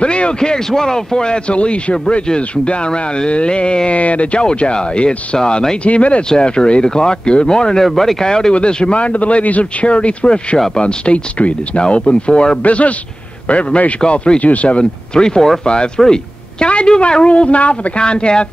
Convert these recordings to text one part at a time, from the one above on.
The new Kicks 104, that's Alicia Bridges from down around Atlanta, Georgia. It's uh, 19 minutes after 8 o'clock. Good morning, everybody. Coyote with this reminder the ladies of Charity Thrift Shop on State Street is now open for business. For information, call 327 3453. Can I do my rules now for the contest?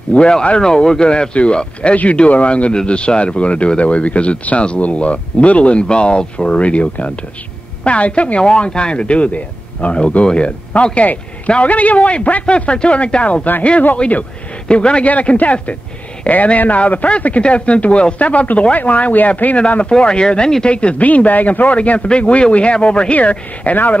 Well, I don't know. We're going to have to, uh, as you do it, I'm going to decide if we're going to do it that way because it sounds a little, uh, little involved for a radio contest. Well, it took me a long time to do this. All right, well, go ahead. Okay, now we're going to give away breakfast for two at McDonald's. Now, here's what we do. We're going to get a contestant. And then uh, the first contestant will step up to the white line we have painted on the floor here. Then you take this bean bag and throw it against the big wheel we have over here. And now if it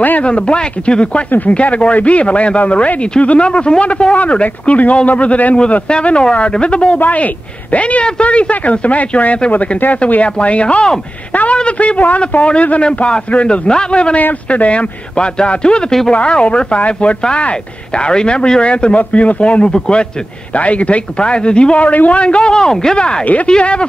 lands on the black, you choose a question from category B. If it lands on the red, you choose a number from 1 to 400, excluding all numbers that end with a 7 or are divisible by 8. Then you have 30 seconds to match your answer with the contestant we have playing at home. Now, one of the people on the phone is an imposter and does not live in Amsterdam, but uh, two of the people are over 5 foot 5. Now, remember your answer must be in the form of a question. Now, you can take the prizes you've already won and go home. Goodbye. If you have a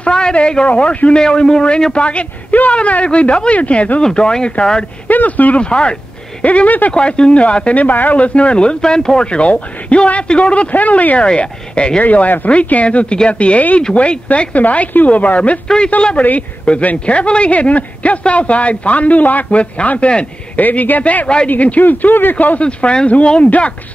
fried egg or a horseshoe nail remover in your pocket, you automatically double your chances of drawing a card in the suit of hearts. If you miss a question uh, sent in by our listener in Lisbon, Portugal, you'll have to go to the penalty area. And here you'll have three chances to guess the age, weight, sex, and IQ of our mystery celebrity who's been carefully hidden just outside Fond du Lac, Wisconsin. If you get that right, you can choose two of your closest friends who own ducks.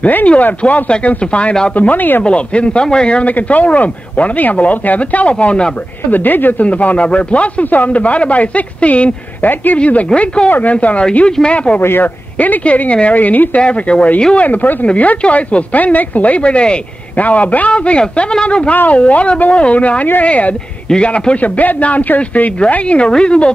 Then you'll have 12 seconds to find out the money envelopes hidden somewhere here in the control room. One of the envelopes has a telephone number. The digits in the phone number plus the sum divided by 16, that gives you the grid coordinates on our huge map over here, indicating an area in East Africa where you and the person of your choice will spend next Labor Day. Now, while balancing a 700-pound water balloon on your head, you got to push a bed down Church Street, dragging a reasonable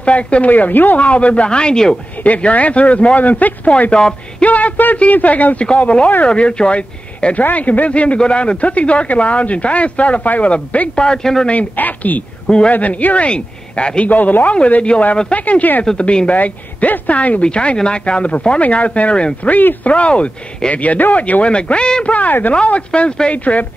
facsimile of Hugh Howler behind you. If your answer is more than six points off, you'll have 13 seconds to call the lawyer of your choice and try and convince him to go down to Tootsie's Orchid Lounge and try and start a fight with a big bartender named Aki, who has an earring. Now, if he goes along with it, you'll have a second chance at the beanbag. This time, you'll be trying to knock down the Performing Arts Center in three throws. If you do it, you win the grand prize, an all-expense-paid trip,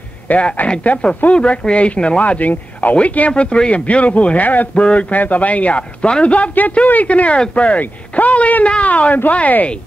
uh, except for food, recreation, and lodging, a weekend for three in beautiful Harrisburg, Pennsylvania. Runners-up get two weeks in Harrisburg. Call in now and play.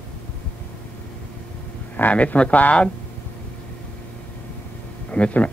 Hi, Mr. McCloud? Mr.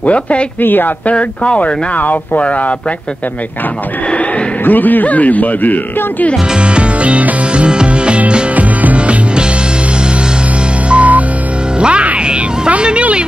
we'll take the uh, third caller now for uh, breakfast at McDonald's. Good evening, my dear. Don't do that.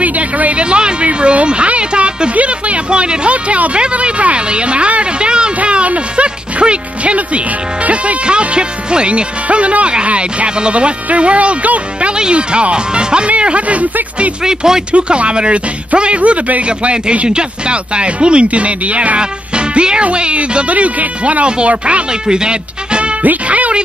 Redecorated laundry room high atop the beautifully appointed Hotel Beverly Briley in the heart of downtown Suck Creek, Tennessee. Just a cow chip fling from the Naugahyde, capital of the western world, Goat Valley, Utah. A mere 163.2 kilometers from a rutabaga plantation just outside Bloomington, Indiana. The airwaves of the new Kicks 104 proudly present the Coyote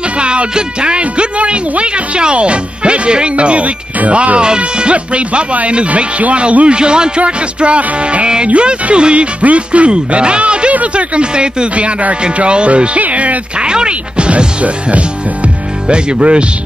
McCloud Good Time Good Morning Wake Up Show, featuring the Oh, music yeah, of Slippery Bubba and his Makes You Want to Lose Your Lunch Orchestra, and yours truly, Bruce Groove. And Uh. now, due to circumstances beyond our control, Bruce. here's Coyote. That's, uh, thank you, Bruce.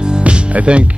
I think,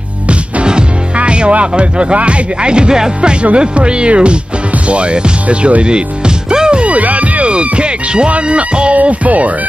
Hi, you're welcome, Mr. McCloud. I, I did that special just for you. boy, it's really neat. Woo! The new Kicks 104.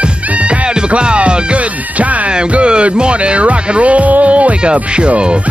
Coyote McCloud, good time, good morning, rock and roll wake up show.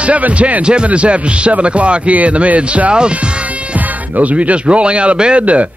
710, 10 minutes after 7 o'clock here in the Mid South. Those of you just rolling out of bed, uh,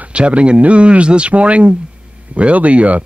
what's happening in news this morning? Well, the uh,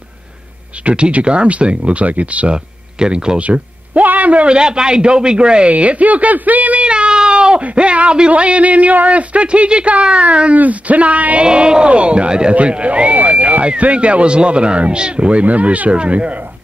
strategic arms thing looks like it's uh, getting closer. Well, I remember that by Dobie Gray. If you could see me now, then I'll be laying in your strategic arms tonight. Oh. No, I, I think I think that was Loving Arms, the way memory serves me.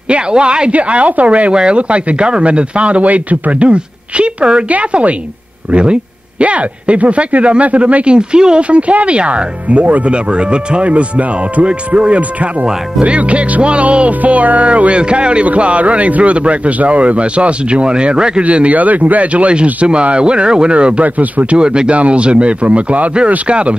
Yeah, well, I, did, I also read where it looked like the government has found a way to produce cheaper gasoline. Really? Yeah, they perfected a method of making fuel from caviar. More than ever, the time is now to experience Cadillac. The new Kicks 104 with Coyote McCloud running through the breakfast hour with my sausage in one hand, records in the other. Congratulations to my winner, winner of breakfast for two at McDonald's and made from McCloud. Vera Scott of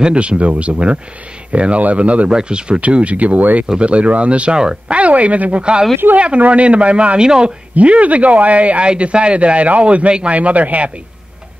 Hendersonville was the winner. And I'll have another breakfast for two to give away a little bit later on this hour. By the way, Mr. McCloud, would you happen to run into my mom? You know, years ago I, I decided that I'd always make my mother happy,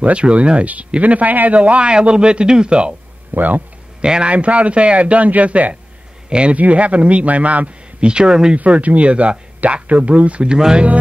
Well, that's really nice. even if I had to lie a little bit to do so. Well, And I'm proud to say I've done just that. And if you happen to meet my mom, be sure and refer to me as uh, Dr. Bruce, would you mind? The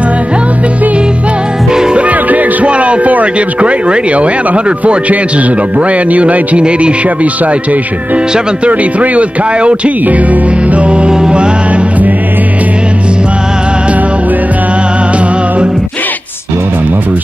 new Kicks 104 gives great radio and 104 chances at a brand new 1980 Chevy Citation. 733 with Coyote. Road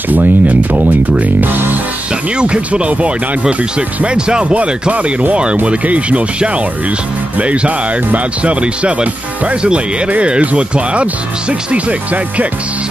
on Lovers Lane and Bowling Green. The new Kicks 104, 956. Mid-south weather, cloudy and warm with occasional showers. Days high, about 77. Presently, it is with clouds, 66 at Kicks.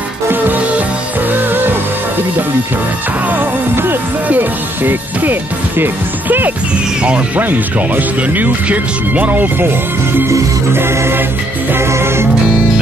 WKRX. Oh, Kicks. Kicks. Kicks. Kicks. Kicks. Our friends call us the new Kicks 104.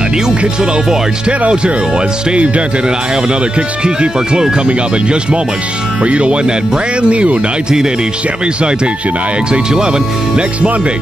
The new 104, it's 10.02 with Steve Denton, and I have another Kicks Keykeeper clue coming up in just moments for you to win that brand new 1980 Chevy Citation IXH11 next Monday.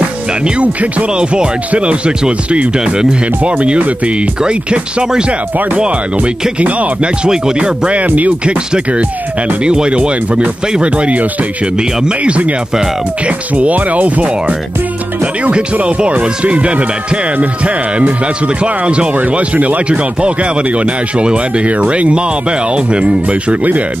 The new Kicks 104, it's 10.06 with Steve Denton, informing you that the Great Kicks Summer's F Part 1 will be kicking off next week with your brand new Kick sticker and a new way to win from your favorite radio station, the Amazing FM, Kicks 104. The new Kicks 104 with Steve Denton at 10, 10. That's for the clowns over at Western Electric on Polk Avenue in Nashville who had to hear Ring Ma Bell, and they certainly did.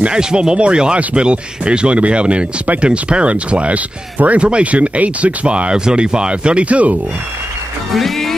Nashville Memorial Hospital is going to be having an expectance parents class. For information, 865 3532. The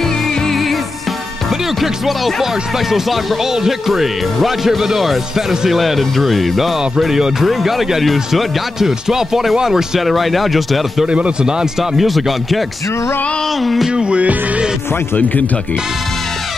new Kicks 104 special song for Old Hickory. Roger Bedoris, Fantasyland and Dream. Off Radio and Dream. Gotta get used to it. Got to. It's 1241. We're standing right now just ahead of 30 minutes of nonstop music on Kicks. You're wrong, you way. Franklin, Kentucky.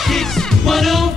Kicks 104.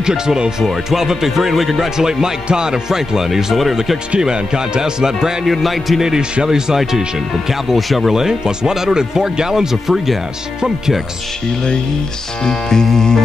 Kicks 104, 1253, and we congratulate Mike Todd of Franklin. He's the winner of the Kicks Keyman contest and that brand new 1980 Chevy Citation from Capital Chevrolet, plus 104 gallons of free gas from Kicks. She lay sleeping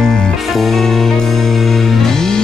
for The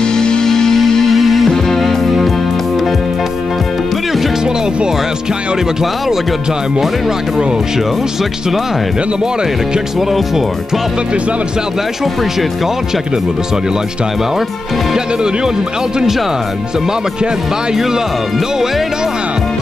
Coyote McCloud with a good time morning rock and roll show, 6 to 9 in the morning at Kicks 104. 1257 South Nashville. Appreciate the call. Checking in with us on your lunchtime hour. Getting into the new one from Elton John. So Mama Can't Buy You Love. No way, no how.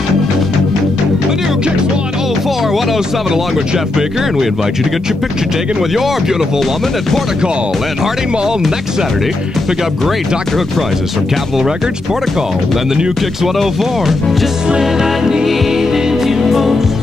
The new Kicks 104, 107 along with Jeff Baker, and we invite you to get your picture taken with your beautiful woman at Porticall at Harding Mall next Saturday. Pick up great Dr. Hook prizes from Capitol Records, Porticall, and the new Kicks 104. Just when I needed you most.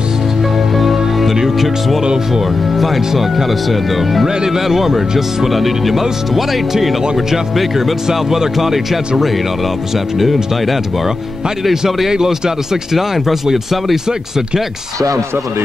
The new Kicks 104. Fine song, kind of sad though. Randy Van Warmer, just when I needed you most. 118 along with Jeff Baker. Mid South weather, cloudy, chance of rain on and off this afternoon, tonight and tomorrow. High today 78, lows down to 69. Presley at 76 at Kicks. Sound 70.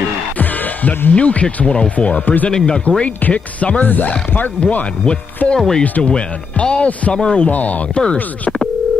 The new Kicks 104, presenting the Great Kicks Summer Part 1 with four ways to win all summer long. First,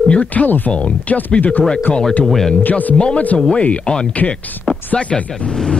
your telephone. Just be the correct caller to win. Just moments away on Kicks. Second,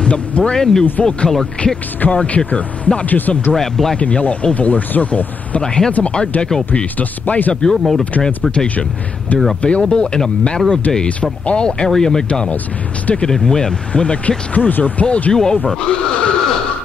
the brand new full color Kicks car kicker. Not just some drab black and yellow oval or circle, but a handsome Art Deco piece to spice up your mode of transportation. They're available in a matter of days from all area McDonald's. Stick it and win when the Kicks Cruiser pulls you over.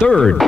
Third,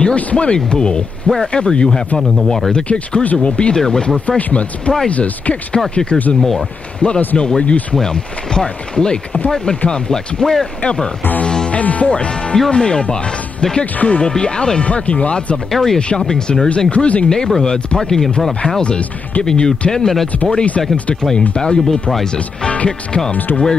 your swimming pool. Wherever you have fun in the water, the Kicks Cruiser will be there with refreshments, prizes, Kicks car kickers, and more. Let us know where you swim. Park, lake, apartment complex, wherever. And fourth, your mailbox. The Kicks crew will be out in parking lots of area shopping centers and cruising neighborhoods parking in front of houses, giving you 10 minutes, 40 seconds to claim valuable prizes. Kicks comes to where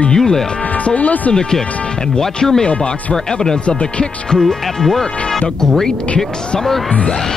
you live. So listen to Kicks and watch your mailbox for evidence of the Kicks crew at work. The Great Kicks Summer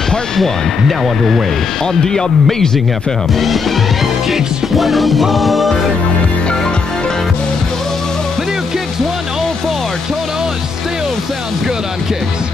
Part 1 now underway on the Amazing FM. Kicks 104. The new Kicks 104. Toto, still sounds good on Kicks.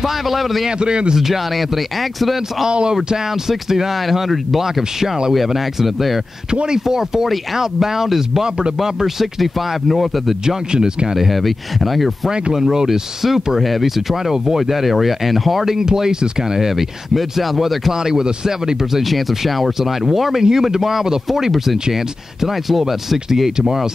Pull the line. 511 of the afternoon. This is Jon Anthony. Accidents all over town. 6900 block of Charlotte. We have an accident there. 2440 outbound is bumper to bumper. 65 north at the junction is kind of heavy. And I hear Franklin Road is super heavy, so try to avoid that area. And Harding Place is kind of heavy. Mid South weather cloudy with a 70% chance of showers tonight. Warm and humid tomorrow with a 40% chance. Tonight's low about 68. Tomorrow's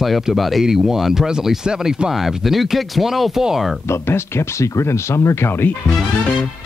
high up to about 81. Presently 75. The new Kicks 104. The best kept secret in Sumner County. The new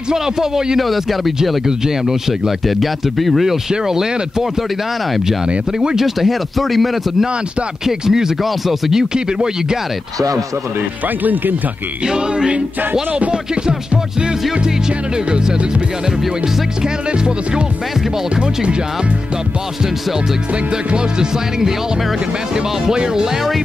Kicks Kicks 104, you know that's got to be jelly because jam don't shake like that. Got to be real. Cheryl Lynn at 439. I'm Jon Anthony. We're just ahead of 30 minutes of non-stop Kicks music also, so you keep it where you got it. Sound 70. Franklin, Kentucky. You're in touch. 104 kicks off sports news. UT Chattanooga says it's begun interviewing six candidates for the school's basketball coaching job. The Boston Celtics think they're close to signing the All-American basketball player Larry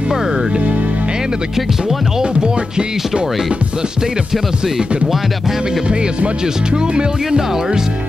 Bird. And in the Kicks 104 key story, the state of Tennessee could wind up having to pay as much as $2 million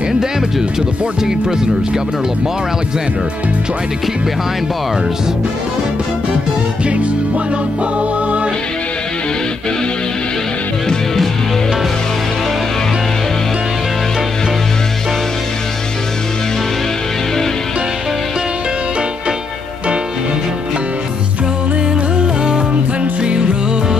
in damages to the 14 prisoners Governor Lamar Alexander tried to keep behind bars. Kicks 104.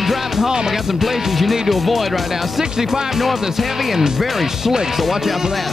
If driving home, I got some places you need to avoid right now. 65 North is heavy and very slick, so watch out for that.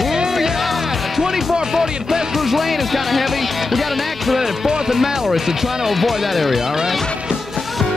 Ooh, yeah! 2440 at Festivals Lane is kind of heavy. We got an accident at 4th and Mallory, so try to avoid that area, all right?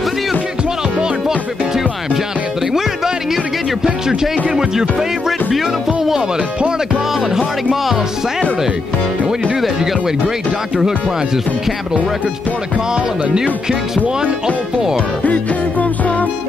The new Kicks 104 and 452. I'm Jon Anthony. We're inviting you to get your picture taken with your favorite beautiful woman at Portical and Harding Mall Saturday. And when you do that, you got to win great Dr. Hook prizes from Capitol Records, Portical, and the new Kicks 104. He came from some.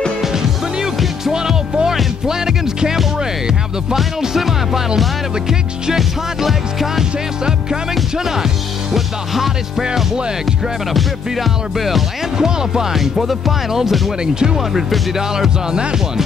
The new Kicks 104 and Flanagan's Cabaret have the final semifinal night of the Kicks Chicks Hot Legs contest upcoming tonight. With the hottest pair of legs grabbing a $50 bill and qualifying for the finals and winning $250 on that one.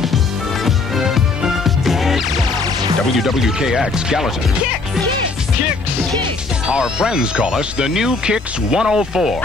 WWKX Gallatin. Kicks. Kicks. Kicks. Kicks. Our friends call us the new Kicks 104.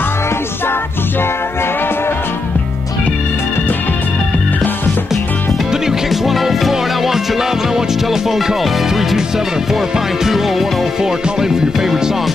The new Kicks 104, and I want your love and I want your telephone calls. 327 or 452 104. Call in for your favorite song.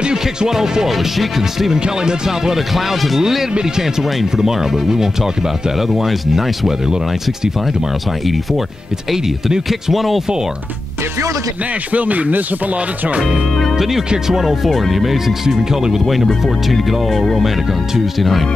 The new Kicks 104 with Sheik and Steven Kelly, Mid South weather, clouds, and a little bitty chance of rain for tomorrow, but we won't talk about that. Otherwise, nice weather. Low tonight 65, tomorrow's high 84. It's 80 at the new Kicks 104. If you're looking at Nashville Municipal Auditorium, The new Kicks 104 and the amazing Steven Kelly with way number 14 to get all romantic on Tuesday night.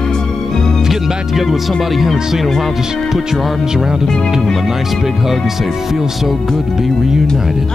If you're getting back together with somebody you haven't seen in a while, just put your arms around them, give them a nice big hug, and say, feels so good to be reunited.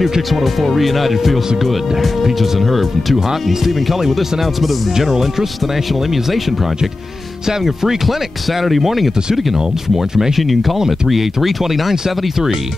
New Kicks 104 reunited feels so good. Peaches and Herb from Too Hot and Steven Kelly with this announcement of general interest. The National Immunization Project is having a free clinic Saturday morning at the Sudekum Homes. For more information, you can call them at 383 2973.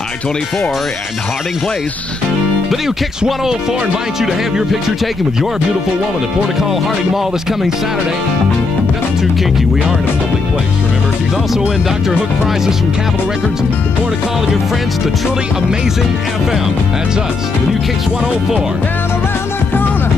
I 24 and Harding Place. The new Kicks 104 invites you to have your picture taken with your beautiful woman at Portical Harding Mall this coming Saturday. Nothing too kinky. We are in a public place, remember? You can also win Dr. Hook prizes from Capitol Records, the Portical, and your friends the truly amazing FM. That's us, the new Kicks 104. Down around the corner.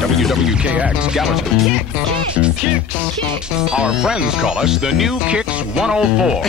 WWKX Gallatin. Kicks. Our friends call us the new Kicks 104.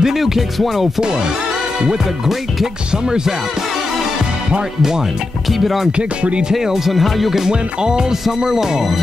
The new Kicks 104 with the Great Kicks Summer Zap. Part 1. Keep it on Kicks for details on how you can win all summer long.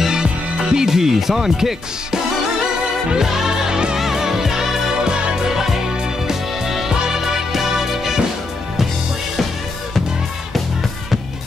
PG's on Kicks.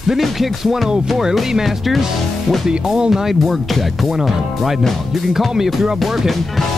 The new Kicks 104 Lee Masters with the all-night work check going on right now. You can call me if you're up working.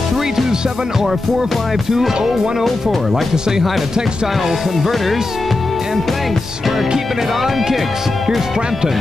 327 or 452-0104. Like to say hi to Textile Converters. And thanks for keeping it on Kicks. Here's Frampton.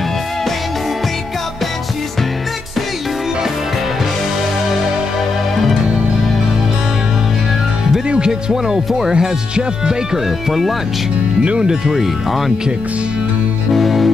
Video Kicks 104 has Jeff Baker for lunch, noon to 3 on Kicks.